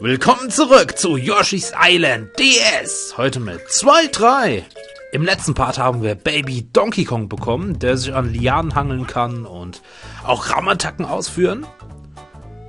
Willkommen zurück zu Yoshi's Island DS. Heute mit 2-3. Im letzten Part haben wir Baby Donkey Kong bekommen, der sich an Lianen hangeln kann und auch Rammattacken ausführen.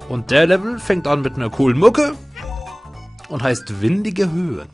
Und der Level fängt an mit einer coolen Mucke und heißt Windige Höhen.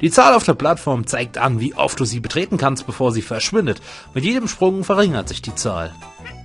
Die Zahl auf der Plattform zeigt an, wie oft du sie betreten kannst, bevor sie verschwindet. Mit jedem Sprung verringert sich die Zahl.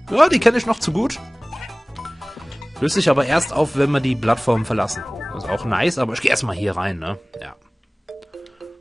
Ja, die kenne ich noch zu gut. Löst sich aber erst auf, wenn wir die Plattform verlassen. Das ist auch nice, aber ich gehe erstmal hier rein, ne? Ja.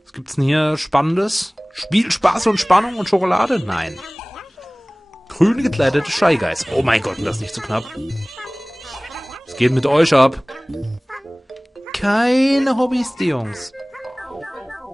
Was gibt's denn hier Spannendes? Spiel, Spaß und Spannung und Schokolade? Nein. Grün gekleidete Shy. Oh mein Gott, das ist nicht zu knapp. Es geht mit euch ab. Keine Hobbys, die Jungs.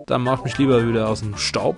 Dann macht mich lieber wieder aus dem Staub.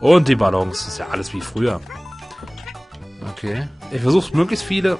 Und die Ballons. Ist ja alles wie früher. Okay. Ich versuche möglichst viele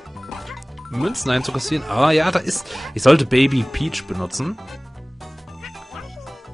Münzen einzukassieren. Ah ja, da ist... Ich sollte Baby Peach benutzen.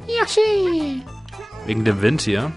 Yoshi! Wegen dem Wind hier.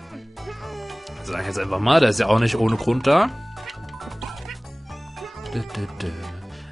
Sag ich jetzt einfach mal, der ist ja auch nicht ohne Grund da.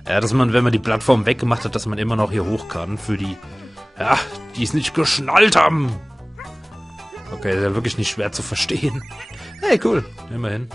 Ja, dass man, wenn man die Plattform weggemacht hat, dass man immer noch hier hoch kann für die... Ja, die es nicht geschnallt haben. Okay, ist ja wirklich nicht schwer zu verstehen. Hey, cool. Immerhin.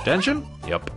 Sternchen? Jupp.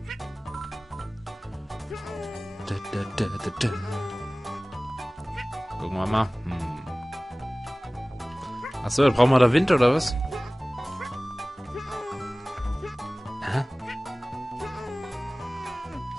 Gucken wir mal. Hm. Achso, brauchen wir da Wind oder was? Hä?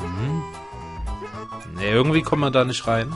Hm. Ne, irgendwie kommen wir da nicht rein.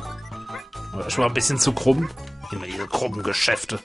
Oder schon mal ein bisschen zu krumm. Immer diese krummen Geschäfte.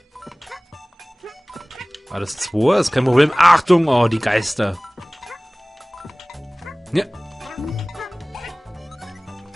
Alles zwei, ist kein Problem. Achtung, oh, die Geister.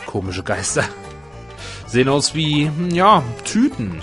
Komische Geister. Sehen aus wie, ja, Tüten.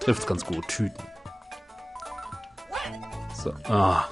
Trifft's ganz gut, Tüten. So, ah.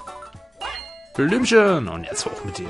Blümchen. Und jetzt hoch mit dir.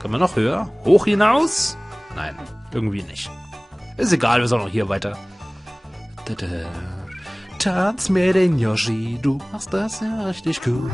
Kann man noch höher? Hoch hinaus? Nein, irgendwie nicht. Ist egal, wir sollen auch hier weiter. Tanz mir den Yoshi, du machst das ja richtig gut.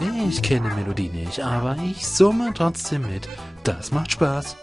Ich kenne Melodie nicht, aber ich summe trotzdem mit. Das macht Spaß.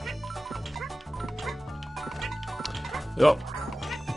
Ja.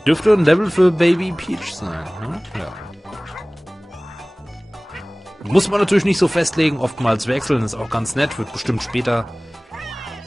Dürfte ein Level für Baby Peach sein. Ne? Ja. Muss man natürlich nicht so festlegen. Oftmals wechseln ist auch ganz nett. Wird bestimmt später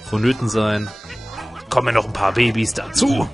vonnöten sein. Kommen noch ein paar Babys dazu.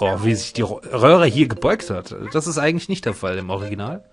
Oh, wie sich die Röhre hier gebeugt hat. Das ist eigentlich nicht der Fall im Original.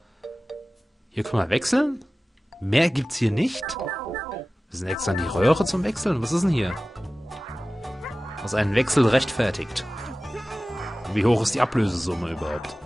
Hier können wir wechseln? Mehr gibt's hier nicht? Wir sind extra in die Röhre zum Wechseln? Was ist denn hier? Was einen Wechsel rechtfertigt. Wie hoch ist die Ablösesumme überhaupt?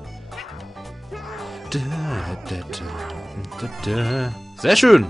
Sehr schön.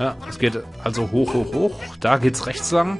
Ja, es geht also hoch, hoch, hoch. Da geht's rechts lang.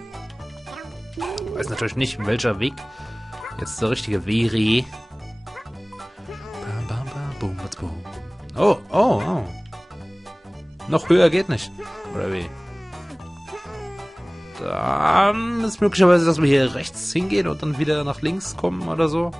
Weiß natürlich nicht, welcher Weg jetzt der richtige wäre. Oh, oh. Noch höher geht nicht. Oder wie? Dann ist möglicherweise, dass wir hier rechts hingehen und dann wieder nach links kommen oder so.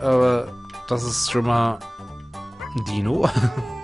Aber das ist schon mal ein Dino.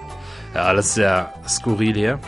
ja, alles sehr skurril hier.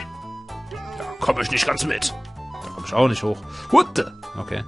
Da komme ich nicht ganz mit. Da komme ich auch nicht hoch. Hutte! Okay.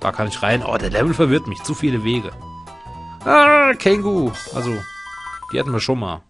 Da kann ich rein. Oh, der Level verwirrt mich. Zu viele Wege. Ah, Kengu. Also, die hatten wir schon mal.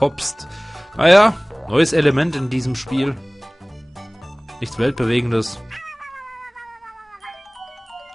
Hopst. Naja, neues Element in diesem Spiel. Nichts Weltbewegendes.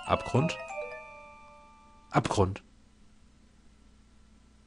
Abgrund? Abgrund.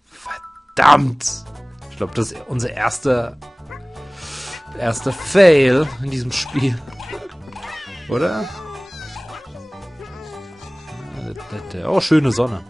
Verdammt! Ich glaube, das ist unser erster erster Fail in diesem Spiel. Oder? Oh, schöne Sonne.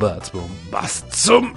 Bumbatzbum. Was zum?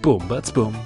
Bumbatzbum.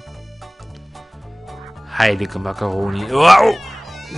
Heilige Macaroni. Wow!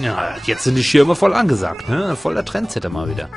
Ja, jetzt sind die Schirme voll angesagt, ne? Voller Trendsetter mal wieder.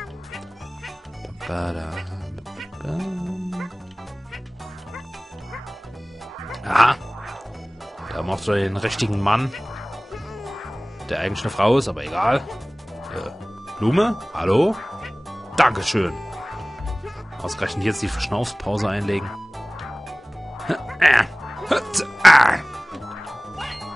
Aha. Da macht er den richtigen Mann. Der eigentlich eine Frau ist, aber egal. Äh, Blume? Hallo? Dankeschön. Ausgerechnet jetzt die Verschnaufspause einlegen.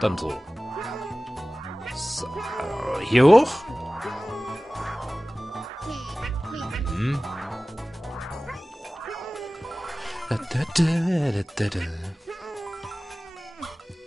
Dann so. so. Hier hoch. Hm.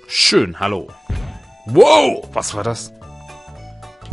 Schön, hallo. Wow, was war das?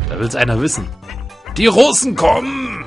Da will's einer wissen. Die Russen kommen!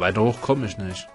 Weiter hoch komme ich nicht.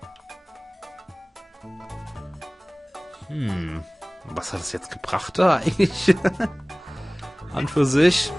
Hm. Was hat es jetzt gebracht da eigentlich? An für sich.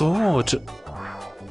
Rot.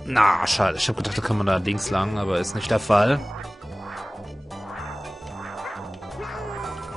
Na, schade. Ich habe gedacht, da kann man da links lang, aber ist nicht der Fall.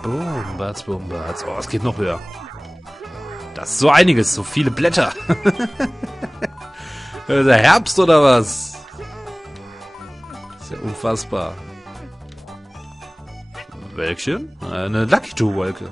Boom, Bats, boom, Bats. Oh, es geht noch höher. Das ist so einiges, so viele Blätter. der Herbst oder was? Ja unfassbar. Welchen? Eine Lucky Two Wolke.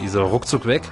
Dieser ruckzuck weg.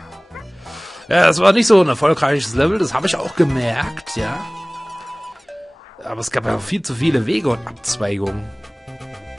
Ja, das war nicht so ein erfolgreiches Level, das habe ich auch gemerkt, ja. Aber es gab ja viel zu viele Wege und Abzweigungen.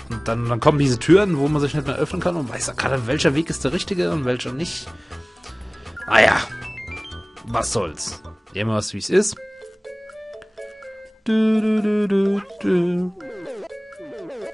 Und dann, dann kommen diese Türen, wo man sich nicht mehr öffnen kann und weiß gerade, welcher Weg ist der richtige und welcher nicht. Naja, was soll's. Nehmen wir was, wie es ist. Du, du, du, du,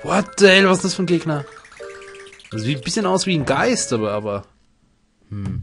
What the hell, was ist das für ein Gegner? Das sieht ein bisschen aus wie ein Geist, aber, aber. Hm.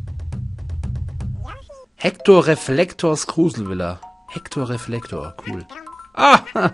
Hector Reflektors Gruselvilla. Hector Reflektor, cool. Ah!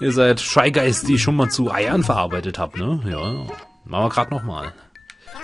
Ihr seid Scheigeist, die ich schon mal zu Eiern verarbeitet habt, ne? Ja. Machen wir gerade nochmal.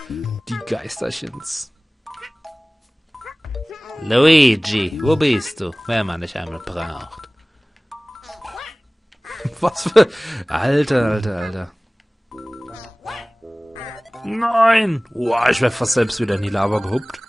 Die Geisterchens. Luigi, wo bist du, wenn man dich einmal braucht? Was für... Alter, alter, alter. Nein! Boah, ich wäre fast selbst wieder in die Lava gehuppt.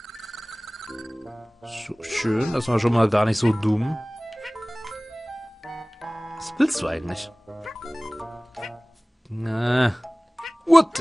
So schön, das war schon mal gar nicht so dumm. Was willst du eigentlich? Na. What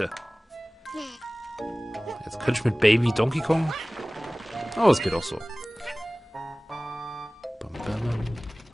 Jetzt könnte ich mit Baby Donkey Kong. Oh, es geht auch so.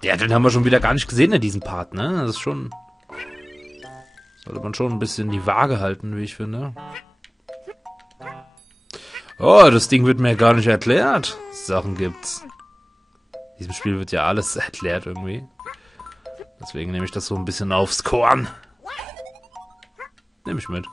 Ja, den haben wir schon wieder gar nicht gesehen in diesem Part, ne? Das ist schon... Sollte man schon ein bisschen die Waage halten, wie ich finde. Oh, das Ding wird mir gar nicht erklärt. Sachen gibt's. In diesem Spiel wird ja alles erklärt irgendwie. Deswegen nehme ich das so ein bisschen aufs Korn. Nehme ich mit.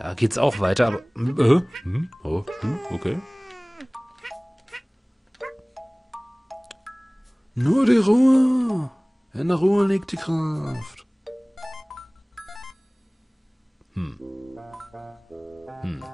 Da geht's auch weiter, aber... Äh, hm, oh, hm, okay. Nur die Ruhe. In der Ruhe liegt die Kraft. Hm. Hm.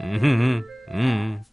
Mhm. Mhm.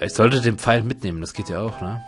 Ich sollte den Pfeil mitnehmen, das geht ja auch, ne?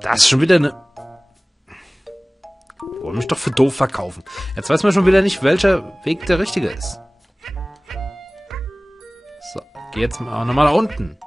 Das ist schon wieder eine... Wollen mich doch für doof verkaufen. Jetzt weiß man schon wieder nicht, welcher Weg der richtige ist. Geh jetzt mal nochmal nach unten.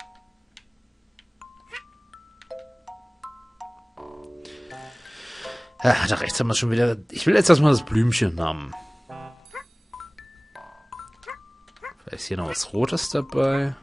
Ja, da rechts haben wir schon wieder... Ich will jetzt erstmal das Blümchen haben. Vielleicht ist hier noch was Rotes dabei.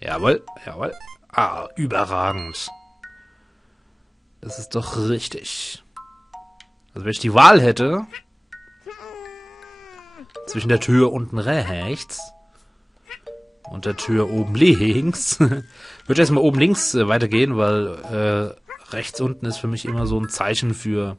Jawohl, jawohl. Ah, überragend. Das ist doch richtig. Also wenn ich die Wahl hätte... Zwischen der Tür unten rechts und der Tür oben links. Würde erstmal oben links äh, weitergehen, weil äh, rechts unten ist für mich immer so ein Zeichen für.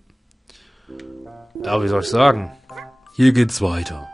Ja, wie soll ich sagen? Hier geht's weiter.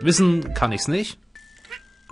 Wissen kann ich's nicht.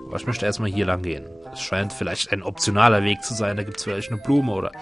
Aber ich möchte erstmal hier lang gehen. Es scheint vielleicht ein optionaler Weg zu sein. Da gibt's vielleicht eine Blume oder.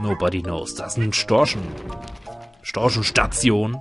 Nobody knows. Das ist ein Storchen. Storchenstation.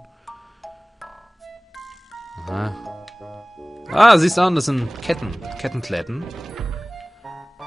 Aha. Ah, siehst du an, das sind Ketten. Kettenkletten.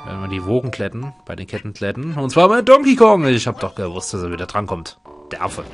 Wenn wir die Wogen kletten, bei den Kettenkletten. Und zwar bei Donkey Kong. Ich hab doch gewusst, dass er wieder drankommt. Der Affe.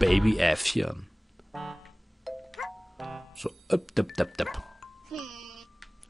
Baby Äffchen. So, up, dip, dip, dip.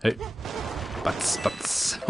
Hey. Batz, batz.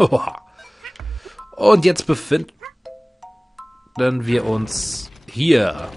Und jetzt befinden wir uns hier.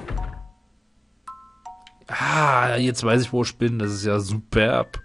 Ah, jetzt weiß ich, wo ich bin. Das ist ja superb.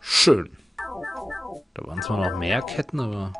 Schön. Da waren zwar noch mehr Ketten, aber...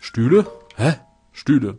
Stühle? Hä? Stühle.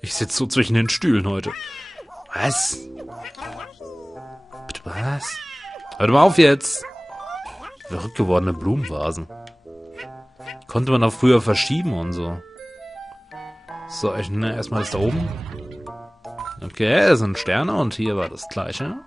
Ich sitze so zwischen den Stühlen heute. Was? Bitte was? Hört mal auf jetzt! Verrückt gewordene Blumenvasen. Konnte man auch früher verschieben und so. So, ich ne, erstmal das da oben. Okay, das sind Sterne und hier war das gleiche.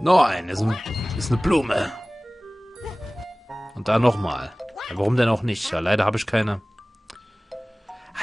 Nein, ein, ist eine Blume. Und da nochmal. Ja, warum denn auch nicht? Ja, leider habe ich keine...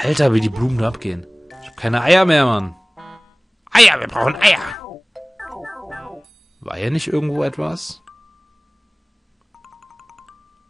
Alter, wie die Blumen da abgehen. Ich habe keine Eier mehr, Mann. Eier, wir brauchen Eier. War hier nicht irgendwo etwas?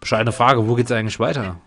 Bescheidene Frage, wo geht's eigentlich weiter?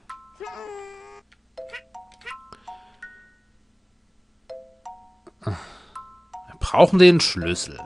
Brauchen den Schlüssel.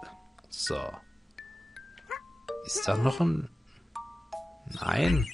So. Ist da noch ein... Nein.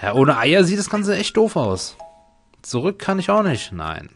Ja, ohne Eier sieht das Ganze echt doof aus. Zurück kann ich auch nicht. Nein.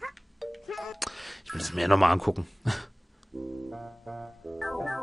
Ich will es mir nochmal angucken.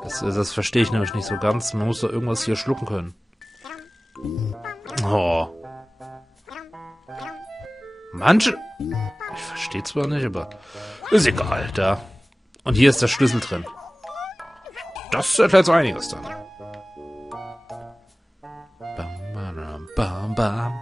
Das, das verstehe ich nämlich nicht so ganz. Man muss doch irgendwas hier schlucken können. Oh. Manche... Ich verstehe zwar nicht, aber... Ist egal, da. Und hier ist der Schlüssel drin. Das erklärt so einiges dann.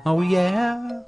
Oh yeah.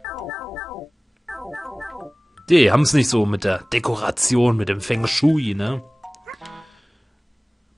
Die haben es nicht so mit der Dekoration, mit dem Feng Shui, ne?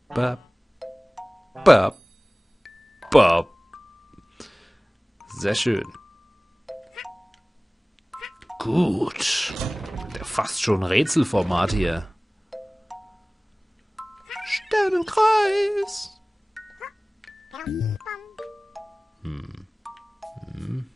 Ba, ba, ba. Sehr schön. Gut. Der fast schon Rätselformat hier. Sternenkreis. Hm. Hm.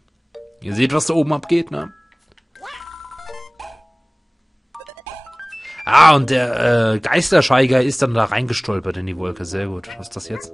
Ihr seht, was da oben abgeht, ne? Ah, und der äh, Geisterscheiger ist dann da reingestolpert in die Wolke. Sehr gut. Was ist das jetzt?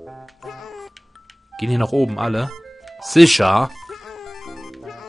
Gehen hier nach oben alle? Sicher.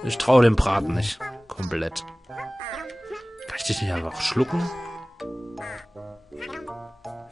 Ich traue dem Braten nicht. Komplett. Kann ich dich nicht einfach schlucken?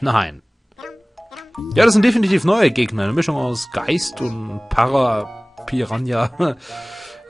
Nein. Ja, das sind definitiv neue Gegner. Eine Mischung aus Geist und Para-Piranha.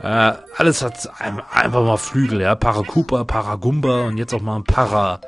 äh, alles hat einfach mal Flügel, ja. Paragumba und jetzt auch mal ein Para...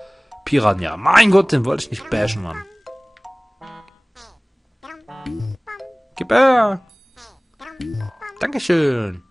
Piranha. Mein Gott, den wollte ich nicht bashen, Mann. Gib her! Dankeschön.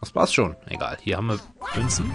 Das war's schon. Egal, hier haben wir Münzen.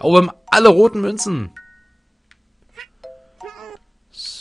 Oh, wir haben alle roten Münzen.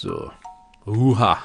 So. Uha.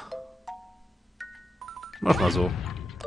Mach mal so.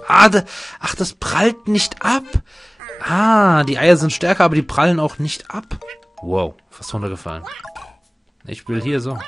Ah, da, ach, das prallt nicht ab. Ah, die Eier sind stärker, aber die prallen auch nicht ab. Wow, fast runtergefallen. Ich will hier so.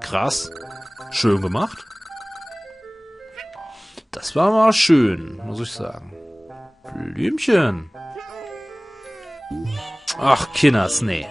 Krass. Schön gemacht. Das war mal schön, muss ich sagen. Blümchen. Ach, Kinders, nee.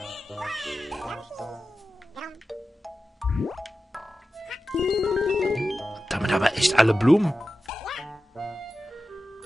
Echt alle Blumen.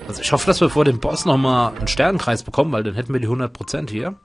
Also ich hoffe, dass wir vor dem Boss nochmal einen Sternenkreis bekommen, weil dann hätten wir die 100% hier.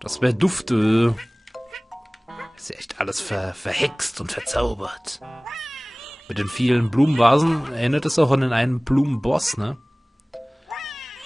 Das wäre dufte. Ist ja echt alles ver verhext und verzaubert. Mit den vielen Blumenvasen erinnert es auch an den einen Blumenboss, ne?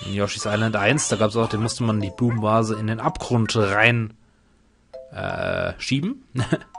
In Yoshi's Island 1, da gab es auch, den musste man die Blumenvase in den Abgrund rein äh, schieben.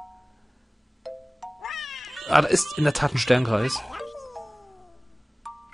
ah, da ist in der Tat ein Sternkreis.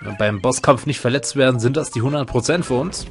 Wenn wir beim Bosskampf nicht verletzt werden, sind das die 100% für uns.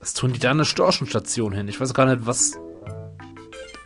Was tun die da eine Storchenstation hin? Ich weiß gar nicht, was...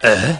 Äh?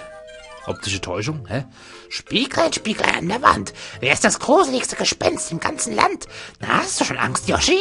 Optische Täuschung? Hä? Spieglein, Spieglein an der Wand. Wer ist das gruseligste Gespenst im ganzen Land? Na, hast du schon Angst, Yoshi?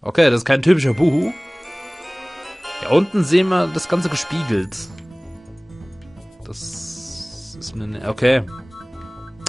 Okay, das ist kein typischer Buhu. Ja, unten sehen wir das Ganze gespiegelt. Das Ne okay.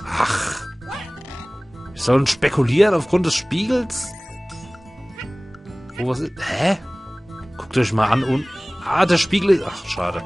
Ach. Wir sollen spekulieren aufgrund des Spiegels? Oh, was ist... Hä? Guckt euch mal an und... Ah, der Spiegel ist... Ach, schade.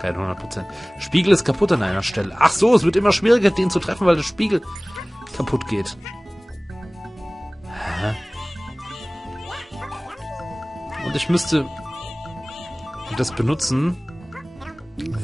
Kein 100%. Spiegel ist kaputt an einer Stelle. Ach so, es wird immer schwieriger, den zu treffen, weil der Spiegel kaputt geht. Hä? Und ich müsste das benutzen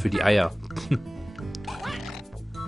für die Eier.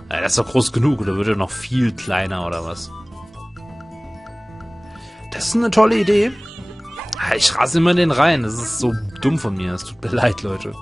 Das ist doch groß genug, oder wird er noch viel kleiner oder was? Das ist eine tolle Idee. Ich rase immer in den rein. Das ist so dumm von mir. Es tut mir leid, Leute.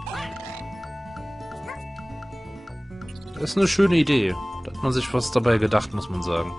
Das ist eine schöne Idee. Da hat man sich was dabei gedacht, muss man sagen.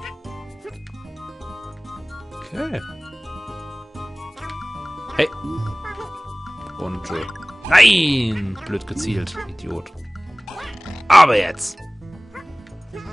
Okay. Hey. Und äh, nein! Blöd gezielt, Idiot. Aber jetzt!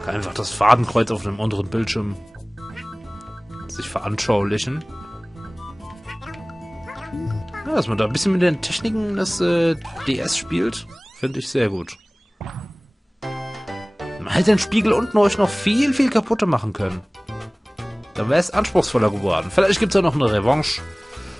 Kann einfach das Fadenkreuz auf dem unteren Bildschirm sich veranschaulichen. Ja, dass man da ein bisschen mit den Techniken des äh, DS spielt, finde ich sehr gut. Man hätte den Spiegel unten euch noch viel, viel kaputter machen können. Dann wäre es anspruchsvoller geworden. Vielleicht gibt es ja noch eine Revanche.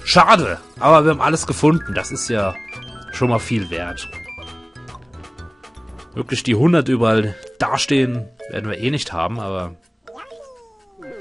Schade, aber wir haben alles gefunden. Das ist ja schon mal viel wert. Wirklich die 100 überall dastehen, werden wir eh nicht haben, aber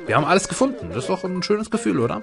wir haben alles gefunden. Das ist doch ein schönes Gefühl, oder?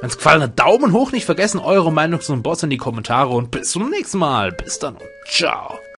Wenn es gefallen hat, Daumen hoch, nicht vergessen, eure Meinung zum Boss in die Kommentare und bis zum nächsten Mal. Bis dann und ciao.